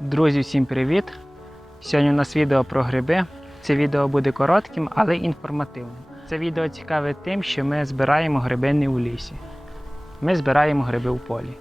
Друзі, всім привіт! Сьогодні у нас відео про гриби. Це відео буде коротким, але інформативним. Це відео цікаве тим, що ми збираємо гриби не у лісі. Ми збираємо гриби у полі.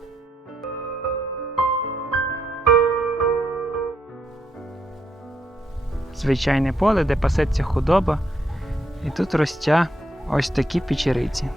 Звичайне поле, де пасеться худоба, і тут ростя ось такі печериці.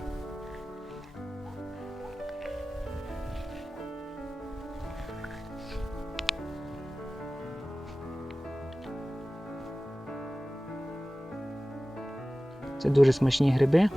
Дуже смачні гриби.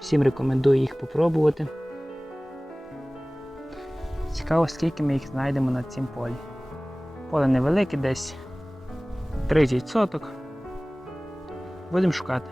Всім рекомендую їх попробувати. Цікаво, скільки ми їх знайдемо на цім полі. Поле невелике, десь 30 соток. Будемо шукати.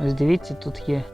Ось дивіться, тут є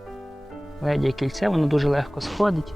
ледя кільце, воно дуже легко сходить.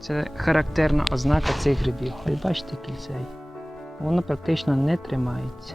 Це характерна ознака цих грибів. Ось бачите кільце. Воно практично не тримається.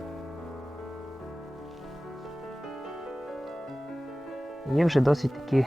Є вже досить такі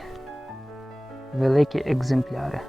великі екземпляри.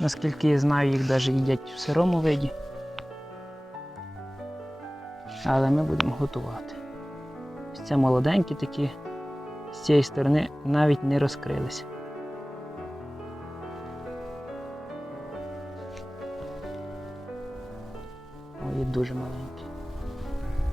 Наскільки я знаю, їх навіть їдять в сирому виді. Але ми будемо готувати. Ось це молоденькі такі, з цієї сторони навіть не розкрилися. Ой, дуже маленькі.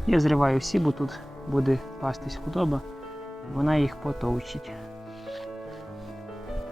Я зриваю всі, бо тут буде пастись худоба, вона їх потовчить.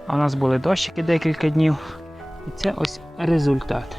А у нас були дощики декілька днів. І це ось результат.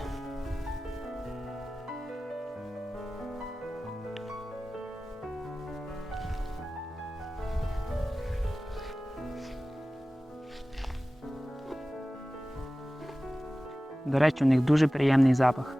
До речі, у них дуже приємний запах.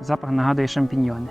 Запах нагадує шампіньйони.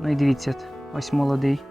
Ну і дивіться, ось молодий.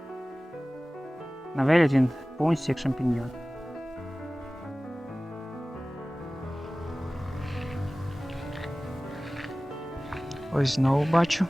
На вигляд він повністю як шампіньйон. Ось знову бачу.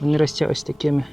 Вони росте ось такими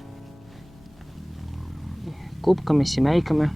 кубками, сімейками.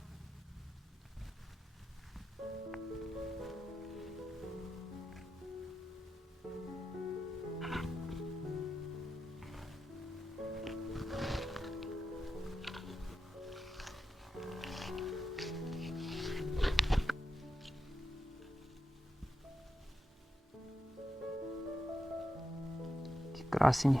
Красені.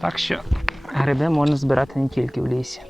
Так що гриби можна збирати не тільки в лісі.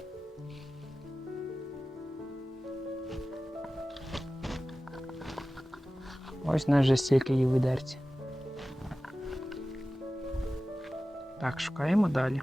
Ось нас вже стільки є в відерці. Так, шукаємо далі.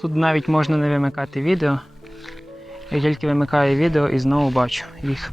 Тут навіть можна не вимикати відео. Я тільки вимикаю відео і знову бачу їх.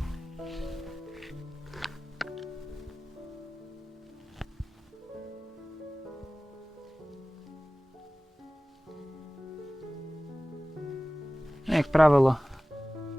Як правило,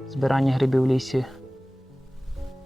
збирання грибів в лісі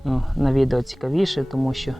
ну, на відео цікавіше, тому що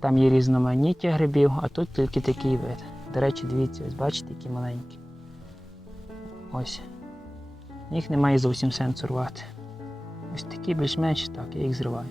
там є різноманіття грибів, а тут тільки такий вид. До речі, дивіться, ось бачите, які маленькі. Ось. Їх немає зовсім сенсу рвати. Ось такі більш-менш так, я їх зриваю.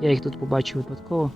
Я їх тут побачив випадково.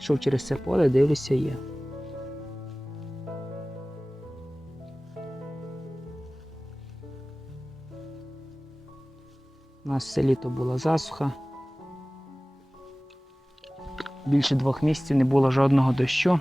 Йшов через це поле, дивлюся, є. У нас все літо була засуха. Більше двох місяців не було жодного дощу.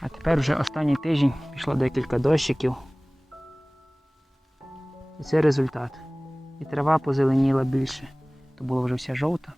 А тепер вже останній тиждень пішло декілька дощиків. І це результат. і трава позеленіла більше. То була вже вся жовта.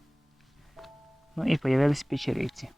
Ну і з'явились печериці.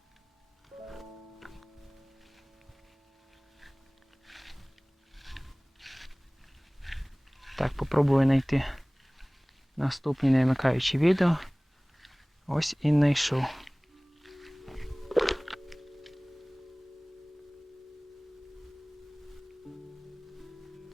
Так, попробую знайти наступні не відео. Ось і знайшов.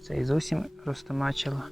Це і зовсім розтомачила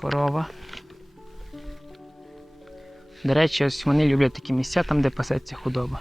корова. До речі, ось вони люблять такі місця там, де пасеться худоба.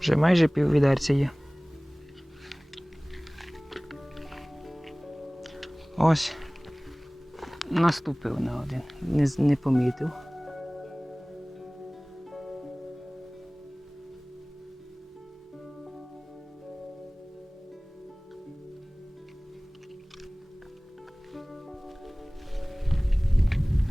Вже майже пів відерця є. Ось. Наступив на один. Не, не помітив.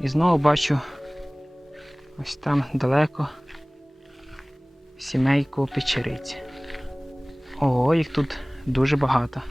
І знову бачу ось там далеко сімейку печериць. Ого, їх тут дуже багато.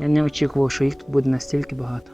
Я не очікував, що їх тут буде настільки багато.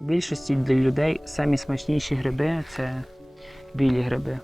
Більшості для людей самі смачніші гриби це білі гриби.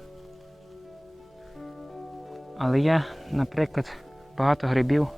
Але я, наприклад, багато грибів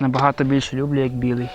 набагато більше люблю, як білий.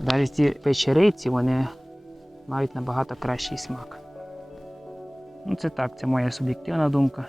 Навіть ці печериці вони мають набагато кращий смак. Ну це так, це моя суб'єктивна думка.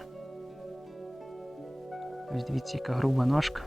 Ось дивіться, яка груба ножка.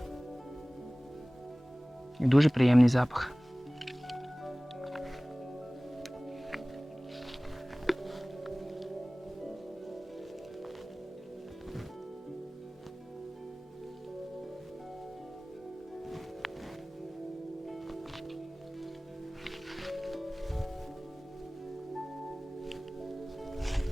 І дуже приємний запах.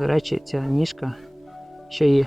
До речі, ця ніжка, що є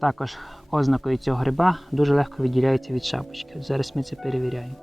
також ознакою цього гриба, дуже легко відділяється від шапочки. Зараз ми це перевіряємо.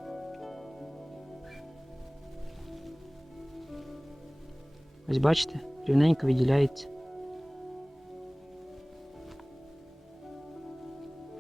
Ось бачите, рівненько відділяється.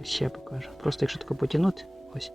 Ще покажу. Просто якщо тако потягнути, ось.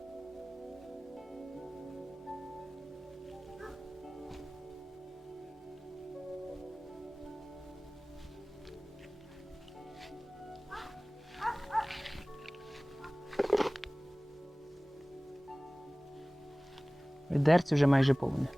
Відерце вже майже повне.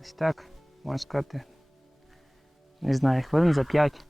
Ось так, можна сказати, не знаю, хвилин за 5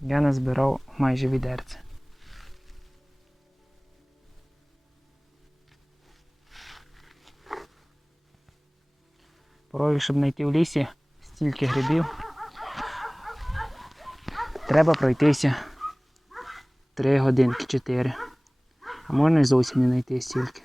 я назбирав майже відерце. Порой, щоб знайти в лісі стільки грибів, треба пройтися 3 годинки 4. А можна і зовсім не знайти стільки.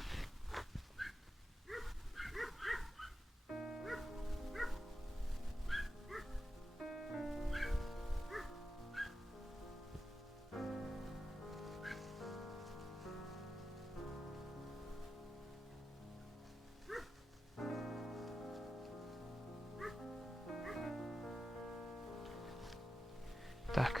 Так.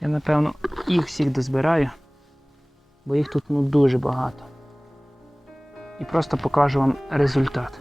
Я напевно їх всіх дозбираю, бо їх тут ну дуже багато. І просто покажу вам результат.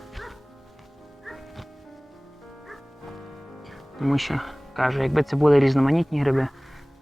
Тому що, кажу, якби це були різноманітні гриби,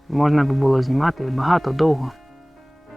можна би було знімати багато довго.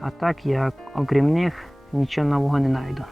А так я окрім них нічого нового не знайду.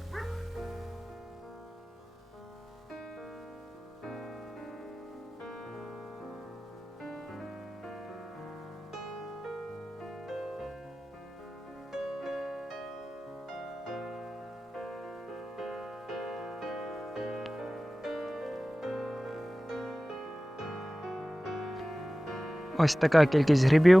Ось така кількість грибів.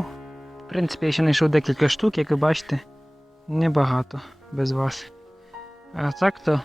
В принципі, я ще знайшов декілька штук, як ви бачите, небагато без вас. А так то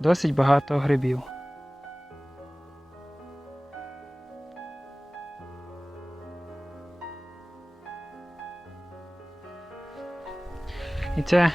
досить багато грибів. І це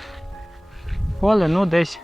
поле, ну десь,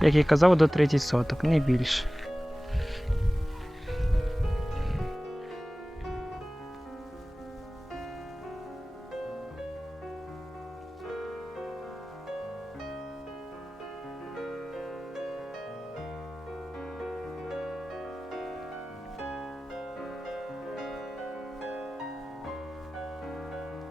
як я казав, до 30 соток, не більше.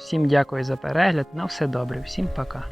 Всім дякую за перегляд. На все добре, всім пока.